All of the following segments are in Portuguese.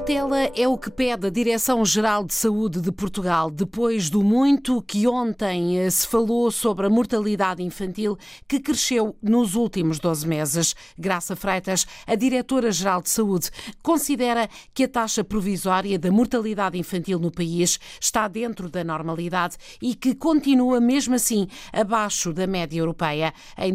Cautela é o que pede a Direção-Geral de Saúde de Portugal, depois do muito que ontem eh, se falou sobre a mortalidade infantil que cresceu nos últimos 12 meses. Graça Freitas, a Diretora-Geral de Saúde, considera que a taxa provisória da mortalidade infantil no país está dentro da normalidade e que continua, mesmo assim, abaixo da média europeia. Em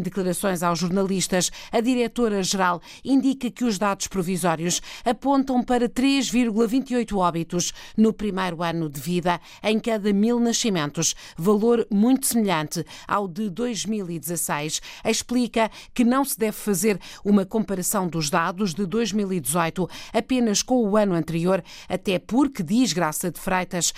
declarações aos jornalistas, a Diretora-Geral indica que os dados provisórios apontam para 3,28 óbitos no primeiro ano de vida em cada mil nascimentos, valor muito semelhante ao de 2016. Explica que não se deve fazer uma comparação dos dados de 2018 apenas com o ano anterior, até porque, diz Graça de Freitas,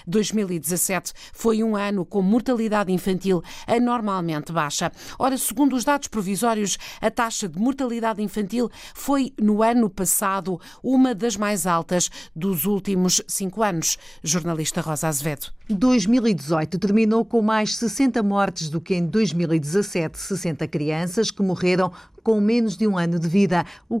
2017 foi um ano com mortalidade infantil anormalmente baixa. Ora, segundo os dados provisórios, a taxa de mortalidade infantil foi, no ano passado, uma das mais altas altas dos últimos cinco anos. Jornalista Rosa Azevedo. 2018 terminou com mais 60 mortes do que em 2017, 60 crianças que morreram com menos de um ano de vida, o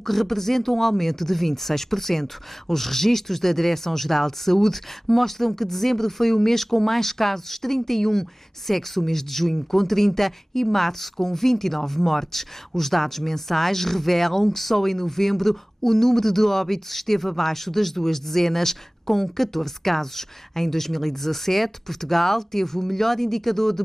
que representa um aumento de 26%. Os registros da Direção-Geral de Saúde mostram que dezembro foi o mês com mais casos, 31, segue-se o mês de junho com 30 e março com 29 mortes. Os dados mensais revelam que só em novembro o número de óbitos esteve abaixo das duas dezenas, com 14 casos. Em 2017, Portugal teve o melhor indicador de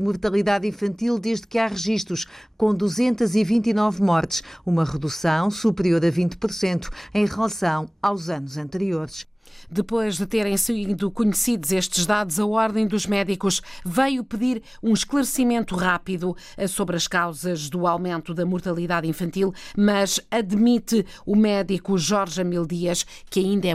mortalidade infantil desde que há registros, com 229 mortes, uma redução superior a 20% em relação aos anos anteriores. Depois de terem sido conhecidos estes dados, a Ordem dos Médicos veio pedir um esclarecimento rápido eh, sobre as causas do aumento da mortalidade infantil, mas admite o médico Jorge Amil Dias que ainda é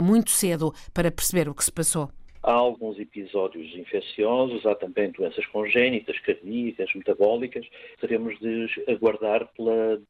muito cedo para perceber o que se passou. Há alguns episódios infecciosos, há também doenças congénitas, cardíacas, metabólicas. Teremos de aguardar pela,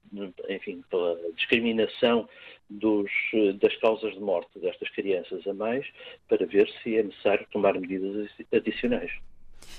enfim, pela discriminação dos, das causas de morte destas crianças a mais para ver se é necessário tomar medidas adicionais.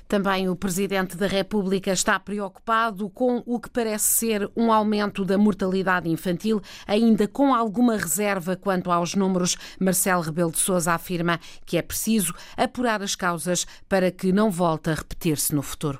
Também o Presidente da República está preocupado com o que parece ser um aumento da mortalidade infantil, ainda com alguma reserva quanto aos números. Marcelo Rebelo de Sousa afirma que é preciso apurar as causas para que não volte a repetir-se no futuro.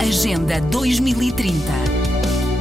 Agenda 2030.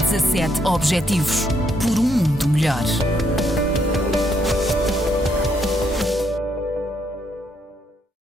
17 Objetivos por um mundo melhor.